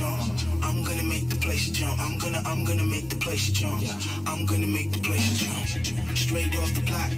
jump. I'm gonna make the place jump. I'm gonna, I'm gonna make the place jump. I'm gonna make the place jump. Straight off the block.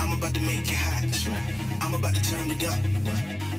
I'm about to make it hot. I'm about to turn it up.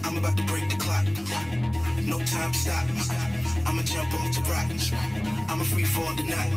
I'm about to break the clock. No time to stop. I'ma jump off the rock. I'ma free fall tonight.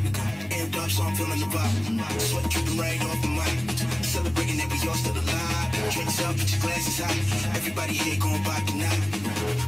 Amped up, so I'm feeling the vibe. Sweat dripping right off the mic. Celebrating that we all still alive. Drinks up, put your glasses high. Everybody here going by tonight.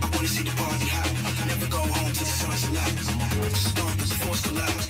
I wanna see the party hot. Never go home till the sun's alive. Stomp as the force collide.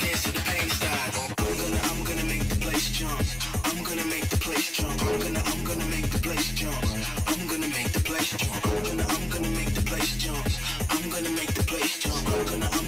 Dance to the pain style. I'm gonna, I'm gonna make the place jump. I'm gonna make the place jump. I'm gonna, I'm gonna make the place jump. I'm gonna make the place jump. I'm gonna, I'm gonna make the place jump. I'm gonna make the place jump. I'm gonna,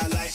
side like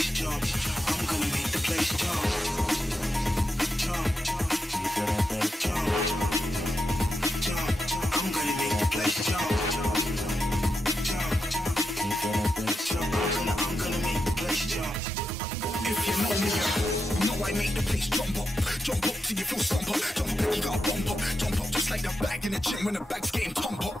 when the bag's getting pump up.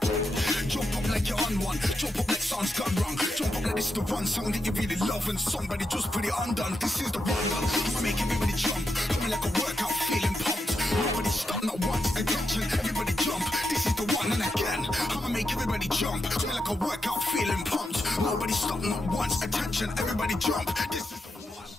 Jump up like you're on one. Jump up like someone's gone wrong. Jump up like this is the one song that you really love and somebody just put it undone. This is the one done. I'ma make everybody jump. Coming like a workout, feeling pumped. Nobody stop, not once. Attention, everybody jump. This is the one and again. I'ma make everybody jump. Coming like a workout, feeling pumped. Nobody stop, not once. Attention, everybody jump. This is the one.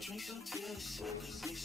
Drinks until the sun,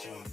make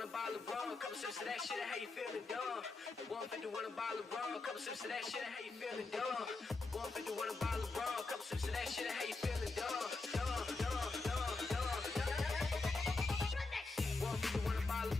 one a bottle of rum, couple sips of that shit, how you feeling dumb? One fifty one a bottle of rum, couple sips of that shit, how you feeling dumb? One fifty one a bottle of rum, couple sips of that shit, how you feeling dumb? Dumb, dumb, dumb,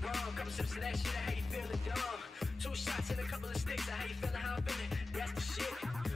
dumb, couple sips of that shit, you feeling dumb? Two shots and a couple of sticks, you feeling? How I'm feeling? That's the shit. Couple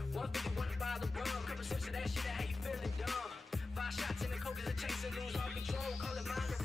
sips of that shit, you feeling dumb? Five shots in the coke chase and lose all control, call it. One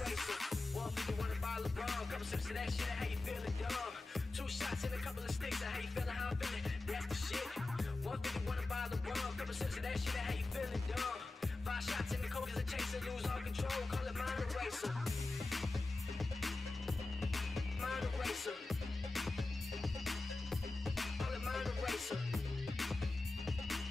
rum, couple sips of that shit, how you feeling dumb? Two shots and a couple of sticks,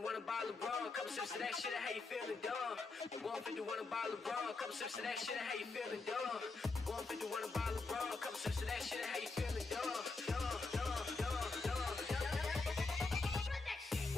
151 a bottle of rum, couple sips of that shit, how you feeling dumb? 151 a bottle of rum, couple sips of that shit, how you feeling dumb? 151 a bottle of rum, couple sips of that shit, how you feeling dumb? Dumb, dumb, dumb, dumb, dumb.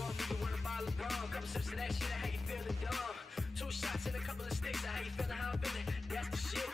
151 a bottle of rum, couple sips of that shit, how you feeling dumb? Two shots and a couple of sticks, how you feeling, how I'm feeling? That's the shit.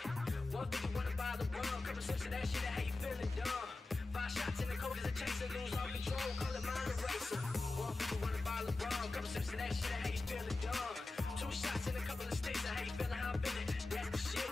151 a bottle of rum, couple sips of that shit, how you feeling dumb? Five shots in the cold as a chaser, lose all control, call it mind eraser. 151 a bottle of rum, couple sips of that shit, how you feeling dumb? Two shots in a couple of sticks, how you feeling, how I'm feeling? That's the shit.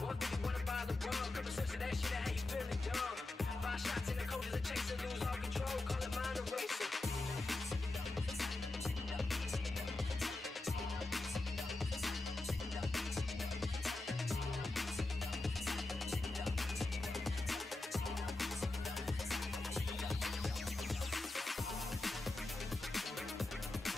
151 a bottle of rum, couple sips of that shit, how you feeling dumb? Five shots in the cold as a chaser, lose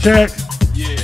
check. Yeah.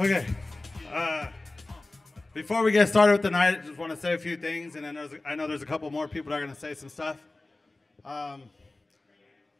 Okay. Uh, before we get started with the night, I just want to say a few things, and then I know there's a couple more people that are going to say some stuff. Um,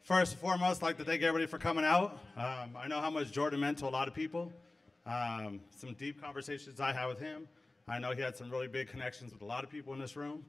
first and foremost, I'd like to thank everybody for coming out. Um, I know how much Jordan meant to a lot of people. Um, some deep conversations I had with him. I know he had some really big connections with a lot of people in this room.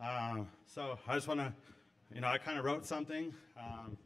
Um, so I just want to, you know, I kind of wrote something. Um,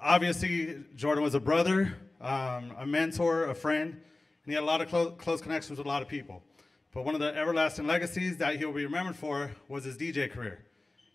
obviously, Jordan was a brother, um, a mentor, a friend, and he had a lot of close, close connections with a lot of people. But one of the everlasting legacies that he'll be remembered for was his DJ career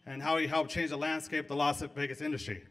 and how he helped change the landscape of the Las Vegas industry.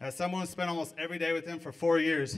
As someone who spent almost every day with him for four years,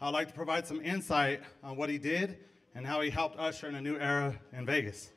I'd like to provide some insight on what he did and how he helped usher in a new era in Vegas.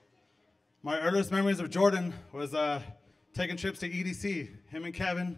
My earliest memories of Jordan was uh, taking trips to EDC, him and Kevin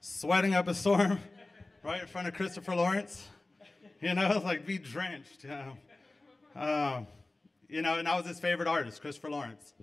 sweating up a storm right in front of Christopher Lawrence. You know, like be drenched. You know, um, you know, and I was his favorite artist, Christopher Lawrence.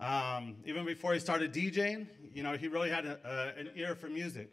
Um, even before he started DJing, you know, he really had a, uh, an ear for music.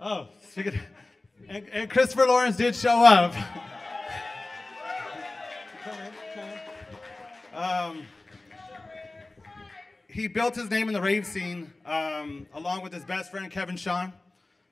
Oh, speaking, and, and Christopher Lawrence did show up. um, he built his name in the rave scene um, along with his best friend Kevin Sean.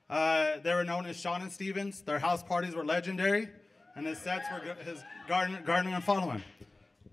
Uh, they were known as Sean and Stevens. Their house parties were legendary, and his sets were his garden, gardening and following.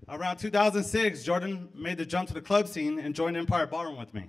Around 2006, Jordan made the jump to the club scene and joined Empire Ballroom with me.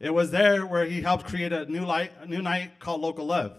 It was there where he helped create a new, light, a new night called Local Love.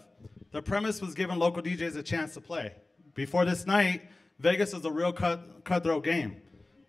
The premise was giving local DJs a chance to play. Before this night, Vegas was a real cut, cutthroat game,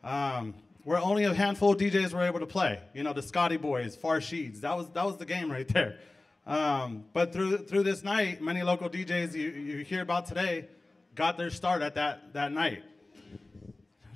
um, where only a handful of DJs were able to play. You know, the Scotty Boys, Far Sheets. That was that was the game right there. Um, but through through this night, many local DJs you, you hear about today got their start at that that night.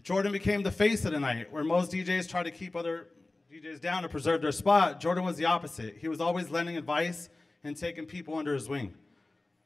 Jordan became the face of the night, where most DJs try to keep other DJs down to preserve their spot. Jordan was the opposite. He was always lending advice and taking people under his wing.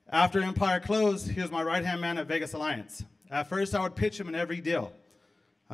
After Empire closed, he was my right hand man at Vegas Alliance. At first, I would pitch him in every deal.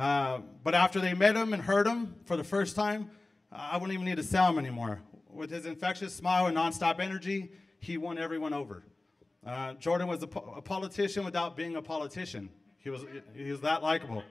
Uh, but after they met him and heard him for the first time, I wouldn't even need to sell him anymore. With his infectious smile and nonstop energy, he won everyone over. Uh, Jordan was a, po- a politician without being a politician. He was, he was that likable.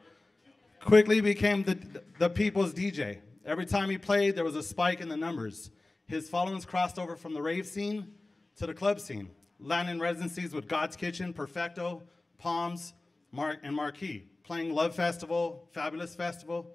Quickly became the, the people's DJ. Every time he played, there was a spike in the numbers. His followings crossed over from the rave scene to the club scene, landing residencies with Godskitchen, Perfecto, Palms, Mark, and Marquee, playing Love Festival, Fabulous Festival.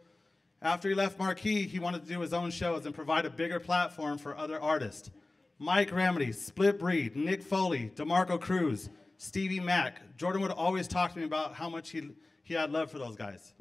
After he left Marquee, he wanted to do his own shows and provide a bigger platform for other artists. Mike Remedy, Split Breed, Nick Foley, DeMarco Cruz, Stevie Mack. Jordan would always talk to me about how much he, he had love for those guys.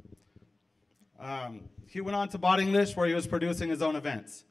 Um, he went on to Body English, where he was producing his own events.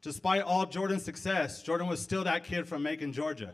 Despite all Jordan's success, Jordan was still that kid from Macon, Georgia.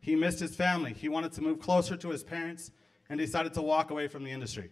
He missed his family. He wanted to move closer to his parents and decided to walk away from the industry.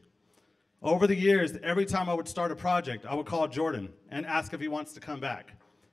Over the years, every time I would start a project, I would call Jordan and ask if he wants to come back.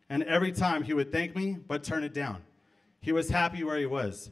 And every time he would thank me, but turn it down. He was happy where he was.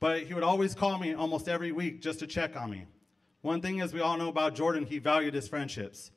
But he would always call me almost every week just to check on me. One thing is, we all know about Jordan, he valued his friendships.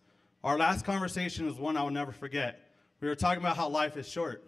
Our last conversation was one I will never forget. We were talking about how life is short.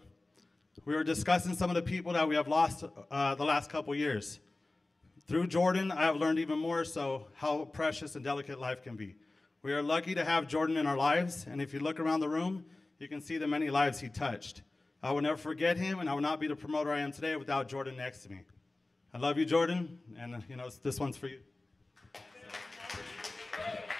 We were discussing some of the people that we have lost uh, the last couple years. Through Jordan, I have learned even more so how precious and delicate life can be. We are lucky to have Jordan in our lives, and if you look around the room, you can see the many lives he touched. I will never forget him, and I will not be the promoter I am today without Jordan next to me. I love you, Jordan, and uh, you know this one's for you.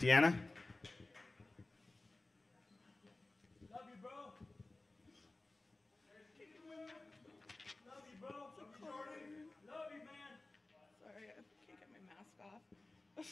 Deanna. Love you, bro. Love you, bro. Love you, man. Sorry, I can't get my mask off. of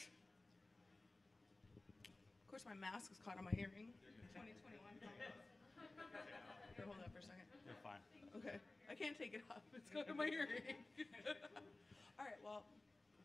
course, my mask is caught on my earring. 2021. Here, hold that for a second. You're fine. Okay, I can't take it off. It's caught on my earring. All right, well,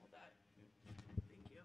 hold that. Thank you.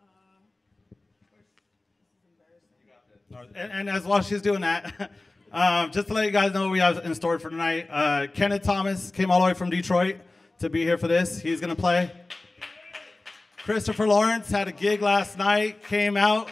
Uh, of course, this is embarrassing. And, and as while she's doing that, um, just to let you guys know what we have in store for tonight. Uh, Kenneth Thomas came all the way from Detroit to be here for this. He's gonna play. Christopher Lawrence had a gig last night, came out.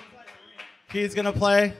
He's gonna play.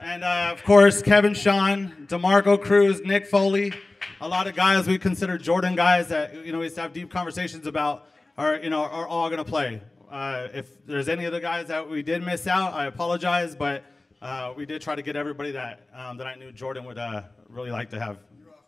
And uh, of course, Kevin Sean, DeMarco Cruz, Nick Foley, a lot of guys we consider Jordan guys that you know we used to have deep conversations about are you know are all gonna play. Uh, if there's any of the guys that we did miss out, I apologize, but uh, we did try to get everybody that um, that I knew Jordan would uh, really like to have.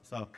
So.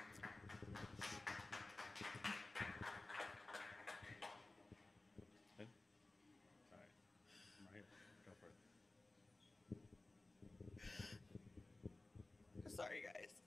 Sorry, guys.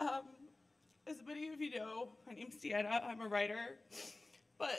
Um, as many of you know, my name's Deanna. I'm a writer, but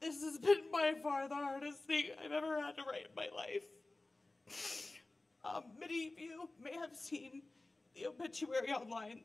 this has been by far the hardest thing I've ever had to write in my life. Um, many of you may have seen the obituary online,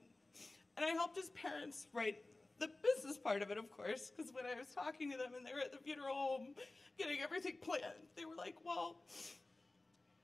and I helped his parents write the business part of it, of course, because when I was talking to them and they were at the funeral home getting everything planned, they were like, well,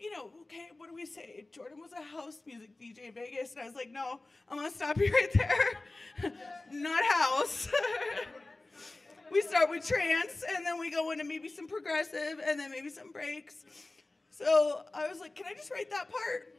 you know, okay, what do we say? Jordan was a house music DJ in Vegas, and I was like, no, I'm gonna stop you right there. Not house. we start with trance, and then we go into maybe some progressive, and then maybe some breaks. So I was like, can I just write that part?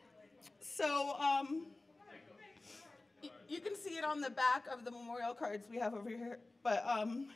So um, you can see it on the back of the memorial cards we have over here. But um,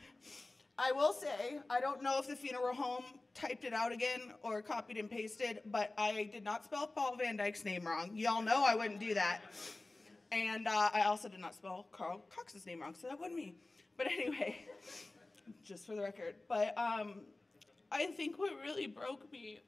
I will say, I don't know if the funeral home typed it out again or copied and pasted, but I did not spell Paul van Dyk's name wrong. Y'all know I wouldn't do that. And uh, I also did not spell Carl Cox's name wrong, so that wasn't me. But anyway, just for the record. But um, I think what really broke me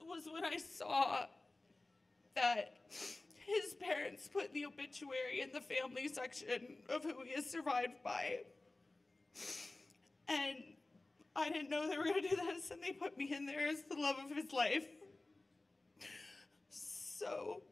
was when I saw that his parents put the obituary in the family section of who he is survived by. And I didn't know they were going to do this, and they put me in there as the love of his life. So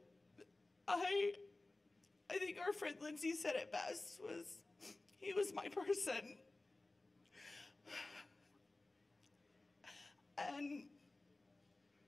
I I think our friend Lindsay said it best was he was my person. And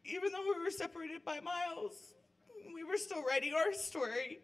even though we were separated by miles, we were still writing our story.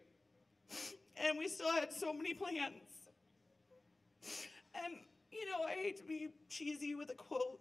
And we still had so many plans. And, you know, I hate to be cheesy with a quote.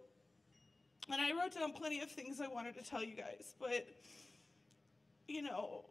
And I wrote down plenty of things I wanted to tell you guys, but, you know,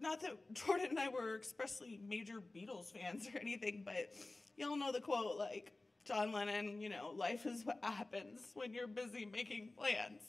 not that Jordan and I were expressly major Beatles fans or anything, but y'all know the quote like, John Lennon, you know, life is what happens when you're busy making plans.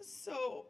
So,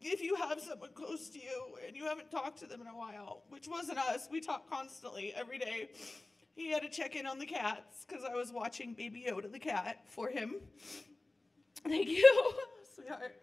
if you have someone close to you and you haven't talked to them in a while, which wasn't us, we talk constantly every day. He had to check in on the cats because I was watching Baby Yoda the cat for him. Thank you, sweetheart.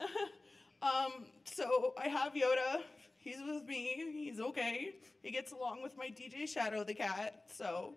um, so I have Yoda. He's with me. He's okay. He gets along with my DJ Shadow the cat. So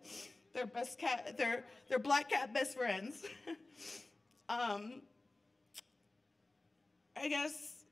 they're best cat. They're they're black cat best friends. um, I guess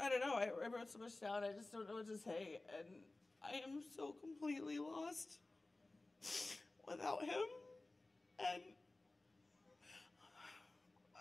I don't know. I, I wrote so much down. I just don't know what to say, and I am so completely lost without him. And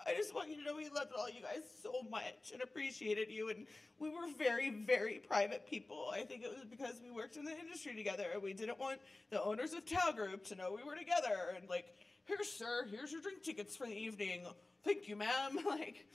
I just want you to know he loved all you guys so much and appreciated you. And we were very, very private people. I think it was because we worked in the industry together. and We didn't want the owners of Tao Group to know we were together. And like, here, sir, here's your drink tickets for the evening. Thank you, ma'am. Like,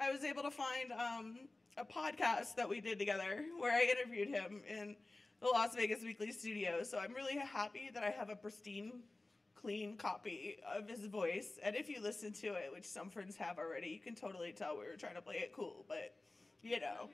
I was able to find um, a podcast that we did together where I interviewed him in the Las Vegas Weekly Studio. So I'm really happy that I have a pristine, clean copy of his voice. And if you listen to it, which some friends have already, you can totally tell we were trying to play it cool. But you know.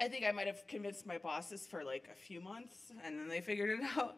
I think I might have convinced my bosses for like a few months and then they figured it out.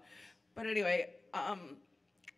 But anyway, um,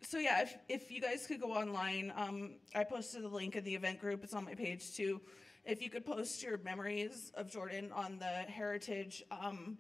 so yeah, if, if you guys could go online, um, I posted the link in the event group. It's on my page too. If you could post your memories of Jordan on the Heritage, um,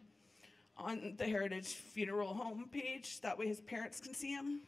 on the Heritage Funeral Home page, that way his parents can see him.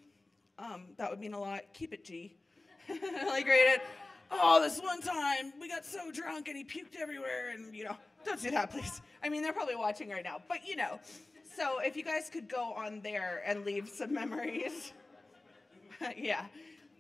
Um, that would mean a lot. Keep it G. like rate it. Oh, this one time we got so drunk and he puked everywhere, and you know, don't do that, please. I mean, they're probably watching right now, but you know. So if you guys could go on there and leave some memories. yeah.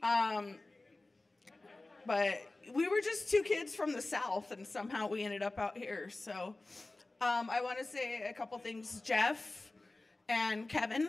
Um, but we were just two kids from the South, and somehow we ended up out here. So um, I want to say a couple things. Jeff and Kevin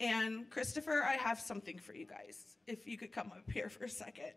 and Christopher, I have something for you guys. If you could come up here for a second.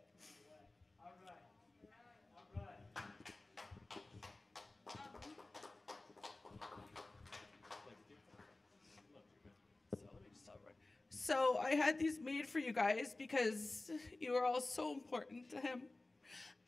So I had these made for you guys because you are all so important to him.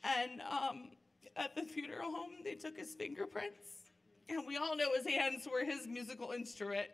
And um, at the funeral home, they took his fingerprints, and we all know his hands were his musical instrument.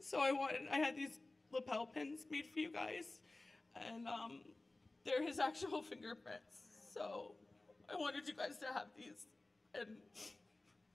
So I wanted, I had these lapel pins made for you guys, and um, they're his actual fingerprints. So I wanted you guys to have these, and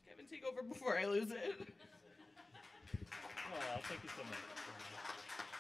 Kevin, take over before I lose it. Oh, thank you so much.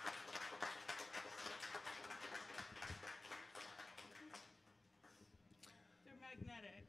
They're magnetic.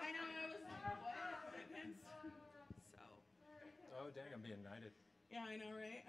I know I was like, what? Magnets? So, Oh, dang, I'm being knighted. yeah, I know, right?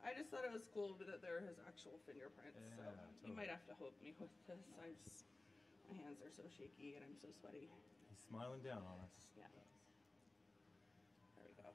I just thought it was cool that there are his actual fingerprints. so Yeah, you might have to help me with this. I just, my hands are so shaky and I'm so sweaty. He's smiling down on us. Yeah. There we go.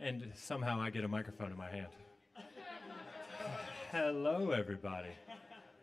And somehow I get a microphone in my hand. Hello, everybody.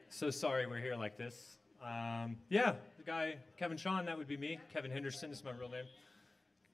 So sorry we're here like this. Um, yeah, the guy, Kevin Sean, that would be me. Kevin Henderson is my real name.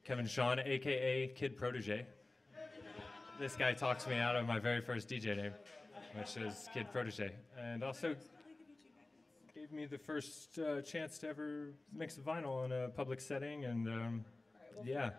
Kevin Sean, aka Kid Protege. This guy talked me out of my very first DJ name, which is Kid Protege. And also gave me the first uh, chance to ever mix vinyl in a public setting. And um, yeah,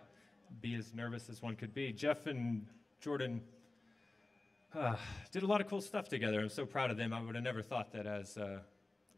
be as nervous as one could be. Jeff and Jordan uh, did a lot of cool stuff together. I'm so proud of them. I would have never thought that as uh,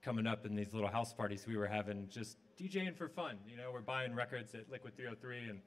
coming up in these little house parties we were having, just DJing for fun. You know, we're buying records at Liquid 303, and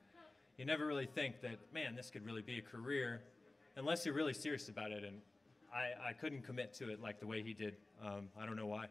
you never really think that, man, this could really be a career unless you're really serious about it. And I, I couldn't commit to it like the way he did. Um, I don't know why.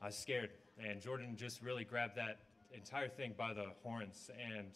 I was scared. And Jordan just really grabbed that entire thing by the horns. And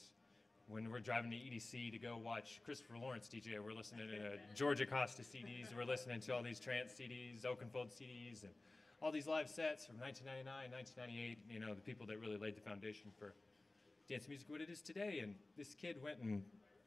when we're driving to EDC to go watch Christopher Lawrence DJ, we're listening to George Acosta CDs, we're listening to all these trance CDs, Oakenfold CDs, and all these live sets from 1999, 1998. You know, the people that really laid the foundation for dance music what it is today. And this kid went and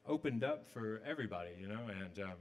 opened up for everybody, you know, and um,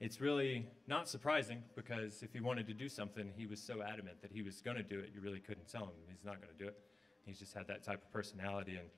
it's really not surprising because if he wanted to do something, he was so adamant that he was going to do it. You really couldn't tell him he's not going to do it. He's just had that type of personality, and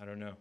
I don't know.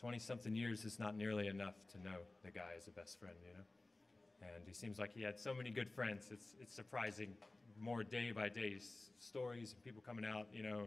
20 something years is not nearly enough to know the guy is a best friend, you know? And he seems like he had so many good friends. It's, it's surprising more day by day s- stories and people coming out, you know.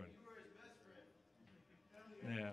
And, yeah.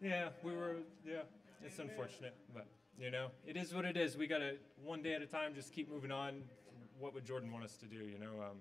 Yeah, we were, yeah, it's unfortunate, but, you know, it is what it is. We got to, one day at a time, just keep moving on. What would Jordan want us to do, you know? Um,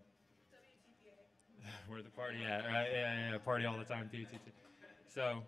where the party at, right? Yeah, yeah, yeah, party all the time, PTT. So,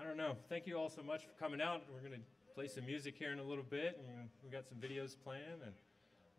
I don't know. Thank you all so much for coming out. We're gonna play some music here in a little bit, and we got some videos planned. And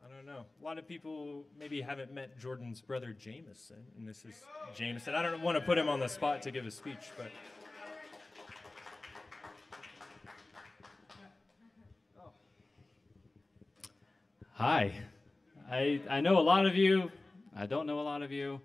I don't know. A lot of people maybe haven't met Jordan's brother Jameson, and this is Jameson. I don't want to put him on the spot to give a speech, but. Hi. I, I know a lot of you. I don't know a lot of you.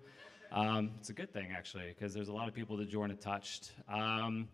Um, it's a good thing, actually, because there's a lot of people that Jordan touched. Um,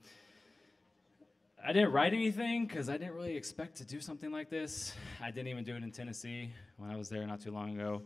I didn't write anything because I didn't really expect to do something like this. I didn't even do it in Tennessee when I was there not too long ago.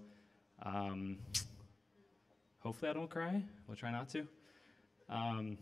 Um, hopefully, I don't cry. We'll try not to. Um,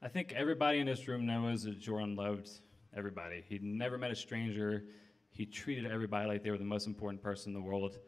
I think everybody in this room knows that Jordan loved everybody. He never met a stranger. He treated everybody like they were the most important person in the world.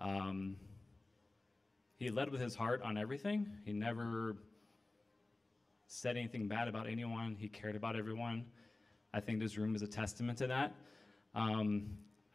Um, he led with his heart on everything. He never said anything bad about anyone. He cared about everyone. I think this room is a testament to that. Um,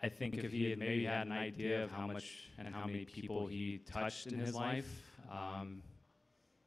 I think if he had maybe had an idea of how much and how many people he touched in his life, um,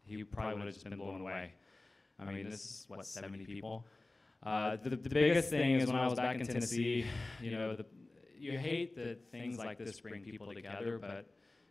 he probably would have just been blown away. I mean, this is what 70 people. Uh, the, the biggest thing is when I was back in Tennessee, you know, the, you hate that things like this bring people together, but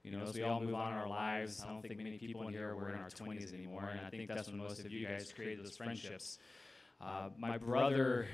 you know, as we all move on in our lives, I don't think many people in here were in our 20s anymore, and I think that's when most of you guys created those friendships. Uh, my brother,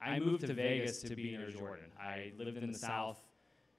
I moved to Vegas to be near Jordan. I lived in the South.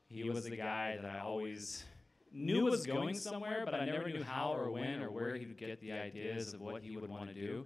He was the guy that I always knew was going somewhere, but I never knew how or when or where he would get the ideas of what he would want to do.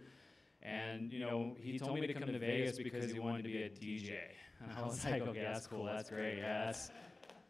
And you know, he told me to come to Vegas because he wanted to be a DJ. And I was like, okay, that's cool, that's great, yeah, that's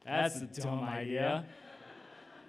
that's a dumb idea.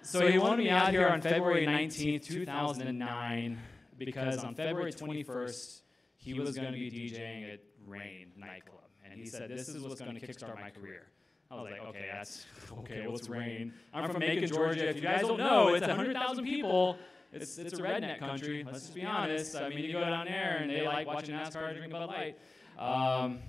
So he wanted me out here on February 19th, 2009, because on February 21st, he was going to be DJing at Rain nightclub. And he said, This is what's going to kickstart my career. I was like, okay, that's okay. What's Rain? I'm from Macon, Georgia. If you guys don't know, it's 100,000 people. It's, it's a redneck country. Let's just be honest. I mean, you go down there and they like watching NASCAR drinking Bud Light. Um,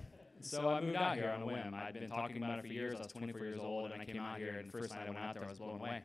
so I moved out here on a whim. I'd been talking about it for years. I was 24 years old, and I came out here. And the first night I went out there, I was blown away.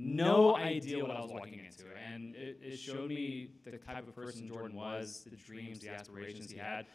No idea what I was walking into, and it, it showed me the type of person Jordan was, the dreams, the aspirations he had.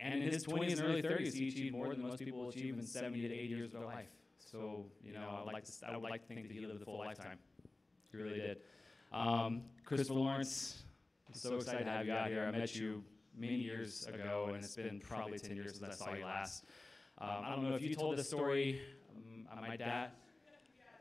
And in his 20s and early 30s, he achieved more than most people achieve in 70 to 80 years of their life. So, you know, I would like to, I would like to think that he lived a full lifetime. He really did. Um, Christopher Lawrence, I'm so excited to have you out here. I met you many years ago, and it's been probably 10 years since I saw you last. Um, I don't know if you told this story. Um, my dad.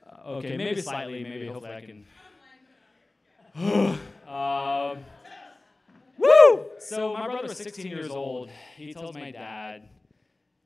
Uh, okay, maybe slightly. Maybe hopefully I can. um, Woo! So my brother was 16 years old. He tells my dad,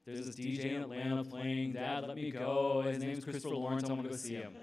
"There's this DJ in Atlanta playing. Dad, let me go. His name's Christopher Lawrence. I want to go see him."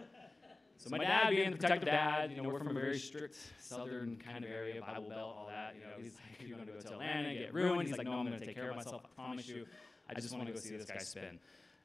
So my dad, being the protective dad, you know, we're from a very strict southern kind of area, Bible Belt, all that. You know, he's like, "You're going to go to Atlanta, get ruined." He's like, "No, I'm going to take care of myself. I promise you. I just want to go see this guy spin."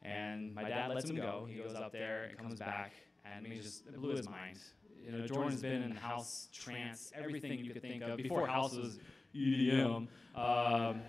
And my dad lets him go. He goes up there and comes back, and he just it blew his mind. You know, Jordan's been in house, trance, everything you could think of before house was EDM. Um,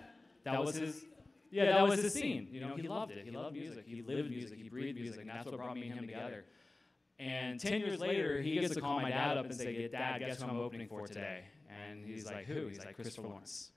that was his. Yeah, that was his scene. You know, he loved it. He loved music. He lived music. He breathed music, and that's what brought me and him together. And ten years later, he gets to call my dad up and say, "Dad, guess who I'm opening for today?" And he's like, "Who?" He's like, "Christopher Lawrence."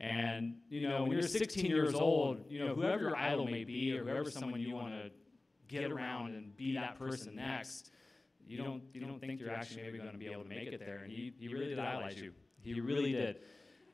And you know, when you're 16 years old, you know, whoever your idol may be, or whoever someone you want to get around and be that person next, you don't you don't think you're actually maybe going to be able to make it there. And he, he really did idolize you. He really did.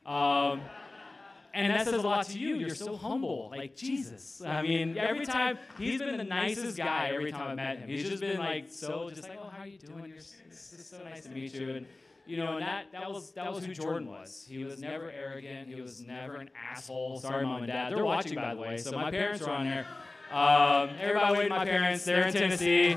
Um, and that says a lot to you. You're so humble, like Jesus. I mean, every time he's been the nicest guy. Every time I met him, he's just been like so, just like, oh, how are you doing? You're, it's, it's so nice to meet you. And you know, and that, that was that was who Jordan was. He was never arrogant. He was never an asshole. Sorry, mom and dad. They're watching, by the way. So my parents are on there. Um, everybody waved my parents. They're in Tennessee.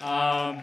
Um,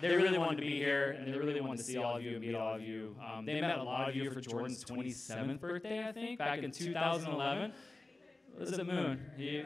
they really wanted to be here, and they really wanted to see all of you and meet all of you. Um, they met a lot of you for Jordan's 27th birthday, I think, back in 2011. Was it Moon? He,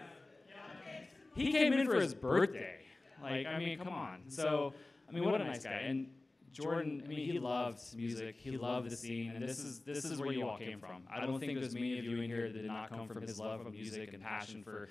he came in for his birthday. Like, I mean, come on. So, I mean, what a nice guy. And Jordan, I mean, he loves music. He loved the scene, and this is this is where you all came from. I don't think there's many of you in here that did not come from his love of music and passion for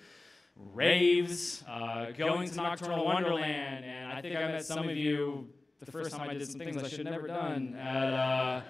raves, uh, going to Nocturnal Wonderland, and I think I met some of you the first time I did some things I should have never done at, uh,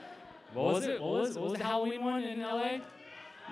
what was it? What was, what was the Halloween one in LA?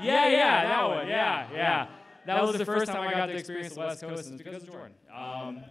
Yeah, yeah, that one, yeah, yeah. That was the first time I got to experience the West Coast, and it's because of Jordan. Um,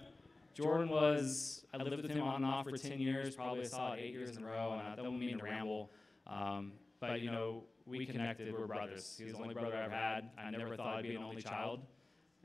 Jordan was, I lived with him on and off for 10 years, probably saw solid eight years in a row, and I don't mean to ramble, um, but you know, we connected, we're brothers. He's the only brother I ever had. I never thought I'd be an only child.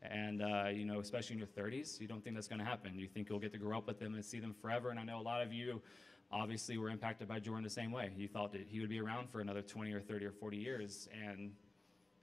And, uh, you know, especially in your 30s, you don't think that's going to happen. You think you'll get to grow up with them and see them forever. And I know a lot of you obviously were impacted by Jordan the same way. You thought that he would be around for another 20 or 30 or 40 years, and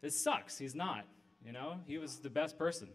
it sucks. He's not. You know, he was the best person.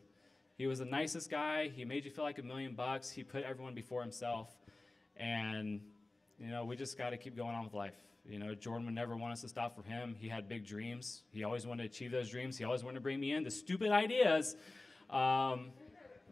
He was the nicest guy. He made you feel like a million bucks. He put everyone before himself, and you know, we just got to keep going on with life. You know, Jordan would never want us to stop for him. He had big dreams. He always wanted to achieve those dreams. He always wanted to bring me in the stupid ideas. Um,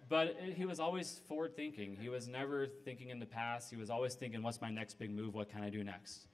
but he was always forward thinking. He was never thinking in the past. He was always thinking, what's my next big move? What can I do next?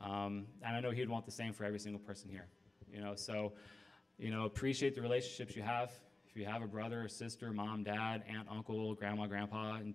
Um, and I know he'd want the same for every single person here. You know, so, you know, appreciate the relationships you have. If you have a brother sister, mom, dad, aunt, uncle, grandma, grandpa, and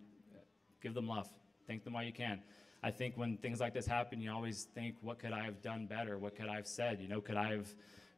give them love. Thank them while you can. I think when things like this happen, you always think, what could I have done better? What could I have said? You know, could I have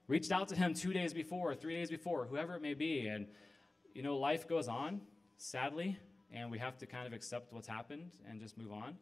reached out to him two days before, three days before, whoever it may be? And, you know, life goes on, sadly, and we have to kind of accept what's happened and just move on.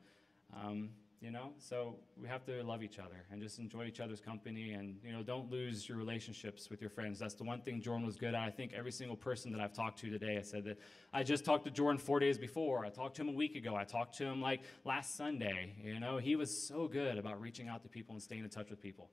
Um, you know, so we have to love each other and just enjoy each other's company and, you know, don't lose your relationships with your friends. That's the one thing Jordan was good at. I think every single person that I've talked to today, I said that I just talked to Jordan four days before. I talked to him a week ago. I talked to him like last Sunday. You know, he was so good about reaching out to people and staying in touch with people.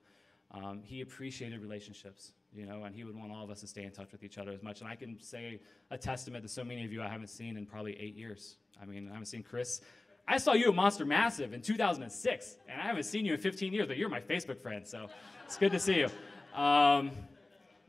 Um, he appreciated relationships, you know, and he would want all of us to stay in touch with each other as much. And I can say a testament to so many of you I haven't seen in probably eight years. I mean, I haven't seen Chris. I saw you at Monster Massive in 2006, and I haven't seen you in 15 years, but you're my Facebook friend, so it's good to see you. Um,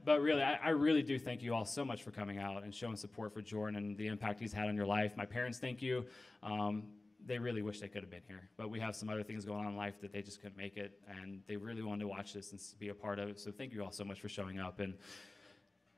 but really, I, I, really do thank you all so much for coming out and showing support for Jordan and the impact he's had on your life. My parents thank you. Um, they really wish they could have been here, but we have some other things going on in life that they just couldn't make it, and they really wanted to watch this and be a part of it. So thank you all so much for showing up and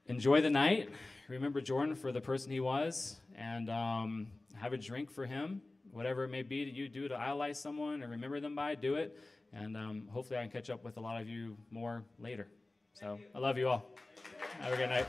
enjoy the night. Remember Jordan for the person he was, and um, have a drink for him whatever it may be that you do to idolize someone or remember them by, do it. And um, hopefully I can catch up with a lot of you more later. So I love you all. Have a good night.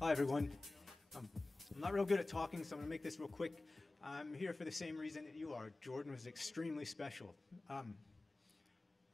Hi, everyone. Um, I'm not real good at talking, so I'm going to make this real quick. I'm here for the same reason that you are. Jordan was extremely special. Um,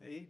he,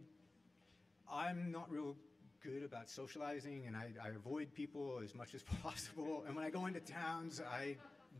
I'm not real good about socializing, and I, I, avoid people as much as possible. And when I go into towns, I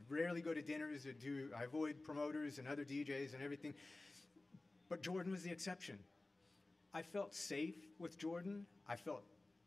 rarely go to dinners or do. I avoid promoters and other DJs and everything. But Jordan was the exception. I felt safe with Jordan. I felt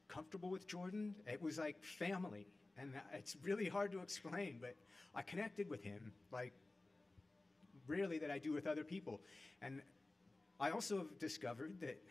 comfortable with Jordan. It was like family. And it's really hard to explain, but I connected with him like rarely that I do with other people. And I also have discovered that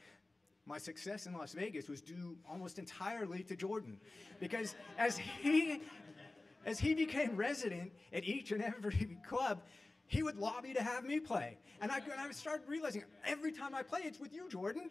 my success in Las Vegas was due almost entirely to Jordan. Because as he as he became resident at each and every club, he would lobby to have me play. And I, and I started realizing every time I play, it's with you, Jordan.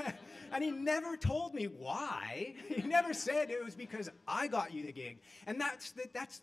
and he never told me why. He never said it was because I got you the gig. And that's, the, that's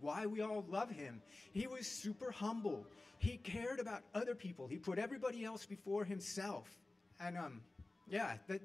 why we all love him. He was super humble. He cared about other people. He put everybody else before himself. And um, yeah, that,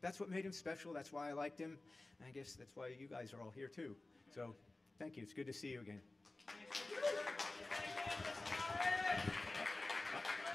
that's what made him special. That's why I liked him. And I guess that's why you guys are all here too. So thank you. It's good to see you again.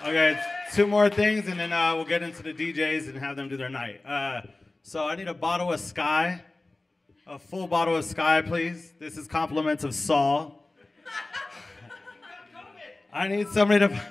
Okay, two more things, and then uh, we'll get into the DJs and have them do their night. Uh, so I need a bottle of Skyy, a full bottle of Skyy, please. This is compliments of Saul. I need somebody to.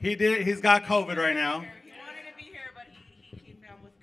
He did. He's got COVID right now.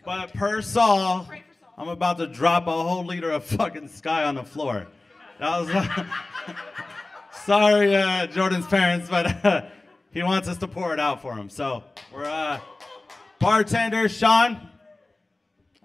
But per Saul, I'm about to drop a whole liter of fucking Skyy on the floor. That was. Uh, sorry, uh, Jordan's parents, but uh, he wants us to pour it out for him. So we're uh, bartender Sean.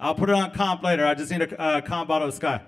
I'll put it on comp later. I just need a uh, comp bottle of Skyy.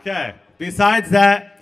Okay. Besides that,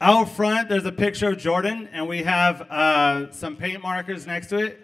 out front, there's a picture of Jordan, and we have uh, some paint markers next to it.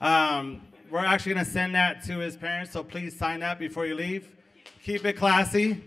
Um, we're actually going to send that to his parents, so please sign that before you leave. Keep it classy.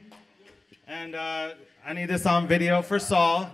And uh, I need this on video for Saul.